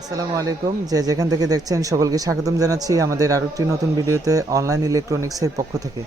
আসসালামু আলাইকুম। যে যেখান থেকে দেখছেন সকলকে স্বাগতম জানাচ্ছি আমাদের আরও একটি নতুন ভিডিওতে অনলাইন ইলেকট্রনিক্সের পক্ষ থেকে।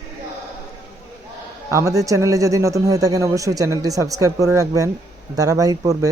আমাদের চ্যানেলে যদি নতুন হয়ে থাকেন অবশ্যই চ্যানেলটি সাবস্ক্রাইব করে রাখবেন। ধারাবাহিক পর্বে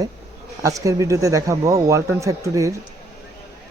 আজকের ভিডিওতে দেখাবো ওয়ালটন ফ্যাক্টরির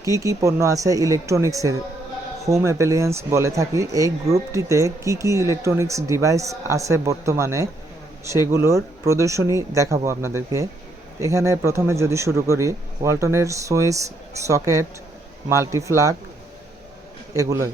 কি কি পণ্য আছে ইলেকট্রনিক্সের। হোম অ্যাপ্লায়েন্স বলে থাকি, এই গ্রুপটিতে কি কি ইলেকট্রনিক্স ডিভাইস আছে বর্তমানে সেগুলোর প্রদর্শনী দেখাবো আপনাদেরকে। এখানে প্রথমে যদি শুরু করি, ওয়ালটনের সুইচ, সকেট মাল্টিফ্লাগ এগুলোই।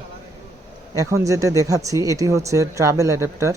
এখন যেটা দেখাচ্ছি, এটি হচ্ছে ট্রাভেল অ্যাডাপ্টার।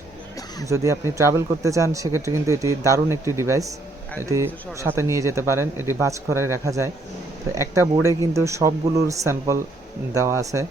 যদি আপনি ট্রাভেল করতে চান, সেক্ষেত্রে কিন্তু এটি দারুণ একটি ডিভাইস। এটি সাথে নিয়ে যেতে পারেন, এটি ভাঁজ করে রাখা যায়। তো একটা বোর্ডে কিন্তু সবগুলোর স্যাম্পল দেওয়া আছে।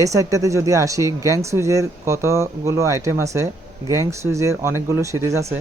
এই সাইডটাতে যদি আসি, গ্যাং সুইচের কতগুলো আইটেম আছে? গ্যাং সুইচের অনেকগুলো সিরিজ আছে।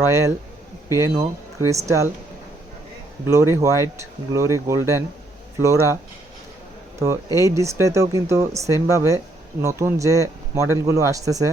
Royal, piano crystal, glory white, glory golden, flora. তো এই ডিসপ্লেতেও কিন্তু সেমভাবে নতুন যে মডেলগুলো আসতেছে,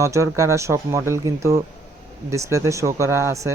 নজর কাড়া সব মডেল কিন্তু ডিসপ্লেতে শো করা আছে।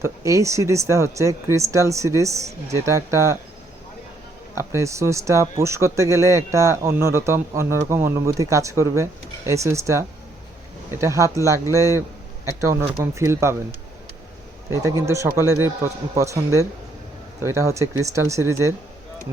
তো এই সিরিজটা হচ্ছে ক্রিস্টাল সিরিজ, যেটা একটা আপনি সুইচটা পুশ করতে গেলে একটা অন্যরকম অন্যরকম অনুভূতি কাজ করবে এই সুইচটা। এটা হাত লাগলে একটা অন্যরকম ফিল পাবেন। তো এটা কিন্তু সকলেরই পছন্দের। তো এটা হচ্ছে ক্রিস্টাল সিরিজের।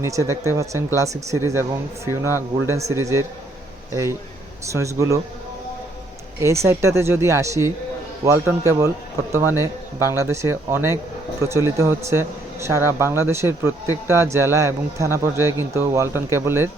নিচে দেখতে পাচ্ছেন ক্লাসিক সিরিজ এবং ফিউনা গোল্ডেন সিরিজের এই সুইচগুলো এই সাইডটাতে যদি আসি ওয়ালটন কেবল বর্তমানে বাংলাদেশে অনেক প্রচলিত হচ্ছে। সারা বাংলাদেশের প্রত্যেকটা জেলা এবং থানা পর্যায়ে কিন্তু ওয়ালটন কেবলের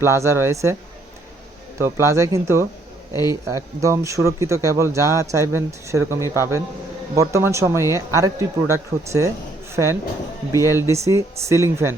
প্লাজা রয়েছে। তো প্লাজায় কিন্তু এই একদম সুরক্ষিত কেবল যা চাইবেন সেরকমই পাবেন। বর্তমান সময়ে আরেকটি প্রোডাক্ট হচ্ছে ফ্যান বিএলডিসি সিলিং ফ্যান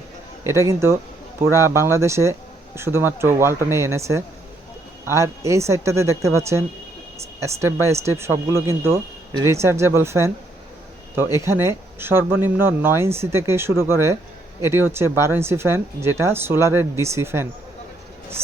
এটা কিন্তু পুরা বাংলাদেশে শুধুমাত্র ওয়ালটনেই এনেছে। আর এই সাইডটাতে দেখতে পাচ্ছেন স্টেপ বাই স্টেপ সবগুলো কিন্তু রিচার্জেবল ফ্যান তো এখানে সর্বনিম্ন নয় ইঞ্চি থেকে শুরু করে এটি হচ্ছে বারো ইঞ্চি ফ্যান যেটা সোলারের ডিসি ফ্যান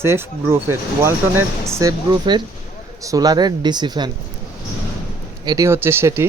সেফ গ্রুপের ওয়ালটনের সেফ গ্রুপের সোলারের ডিসি ফ্যান এটি হচ্ছে সেটি।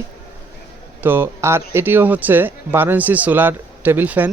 তো আর এটিও হচ্ছে বারো inch solar table fan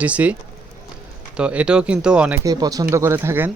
DC. তো এটাও কিন্তু অনেকেই পছন্দ করে থাকেন।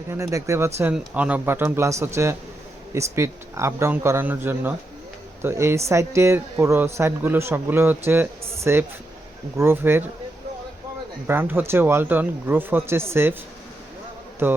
এখানে দেখতে পাচ্ছেন অন অফ বাটন প্লাস হচ্ছে স্পিড আপ ডাউন করানোর জন্য। তো এই সাইটের পুরো সাইটগুলো সবগুলো হচ্ছে সেফ গ্রুপের ব্র্যান্ড হচ্ছে ওয়ালটন গ্রুপ হচ্ছে সেফ তো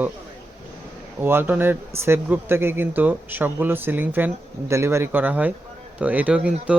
ওয়ালটনের সেফ গ্রুপ থেকে কিন্তু সবগুলো সিলিং ফ্যান ডেলিভারি করা হয়। তো এটাও কিন্তু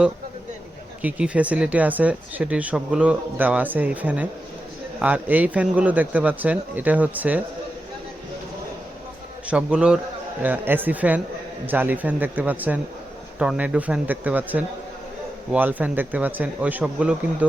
কি কি ফ্যাসিলিটি আছে সেটির সবগুলো দেওয়া আছে এই ফ্যানে। আর এই ফ্যানগুলো দেখতে পাচ্ছেন, এটা হচ্ছে সবগুলোর এসি ফ্যান, জালি ফ্যান দেখতে পাচ্ছেন, টর্নেডো ফ্যান দেখতে পাচ্ছেন, ওয়াল ফ্যান দেখতে পাচ্ছেন। ওই সবগুলো কিন্তু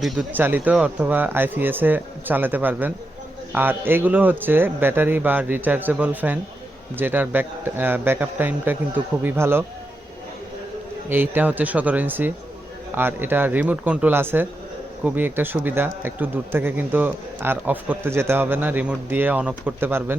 বিদ্যুৎ চালিত অথবা আইপিএসে চালাতে পারবেন। আর এগুলো হচ্ছে ব্যাটারি বা রিচার্জেবল ফ্যান যেটার ব্যাক ব্যাকআপ টাইমটা কিন্তু খুবই ভালো। এইটা হচ্ছে সতেরো ইঞ্চি, আর এটা রিমোট কন্ট্রোল আছে, খুবই একটা সুবিধা। একটু দূর থেকে কিন্তু আর অফ করতে যেতে হবে না রিমোট দিয়ে অন অফ করতে পারবেন।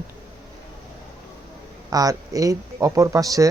আর এই অপর পাশে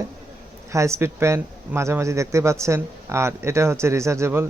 হাই স্পিড প্যান মাঝামাঝি দেখতে পাচ্ছেন, আর এটা হচ্ছে রিচার্জেবল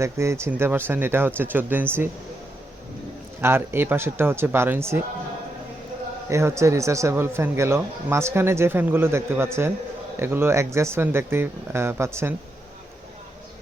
দেখতে চিনতে পারছেন, এটা হচ্ছে চোদ্দ ইঞ্চি। আর এই পাশেরটা হচ্ছে বারো ইঞ্চি। এ হচ্ছে রিচার্জেবল ফ্যান গেল। মাঝখানে যে ফ্যানগুলো দেখতে পাচ্ছেন, এগুলো অ্যাডজাস্ট ফ্যান দেখতেই পাচ্ছেন।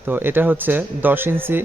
তো এটা হচ্ছে দশ ইঞ্চি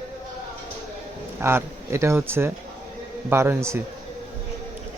আর এটা হচ্ছে বারো ইঞ্চি।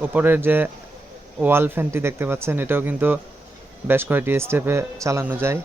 উপরের যে ওয়াল ফ্যানটি দেখতে পাচ্ছেন, এটাও কিন্তু বেশ কয়েকটি স্টেপে চালানো যায়।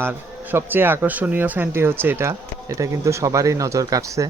আর সবচেয়ে আকর্ষণীয় ফ্যানটি হচ্ছে এটা। এটা কিন্তু সবারই নজর কাটছে।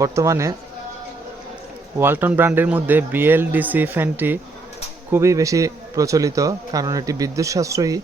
বর্তমানে ওয়ালটন ব্র্যান্ডের মধ্যে বিএলডিসি ফ্যানটি খুবই বেশি প্রচলিত, কারণ এটি বিদ্যুৎ সাশ্রয়ী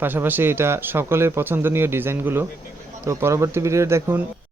পাশাপাশি এটা সকলের পছন্দনীয় ডিজাইনগুলো। তো পরবর্তী ভিডিও দেখুন